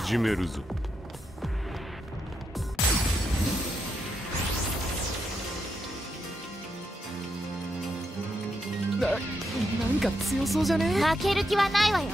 始めるぞ。ななんか強そうじゃね？負ける気はないわよ。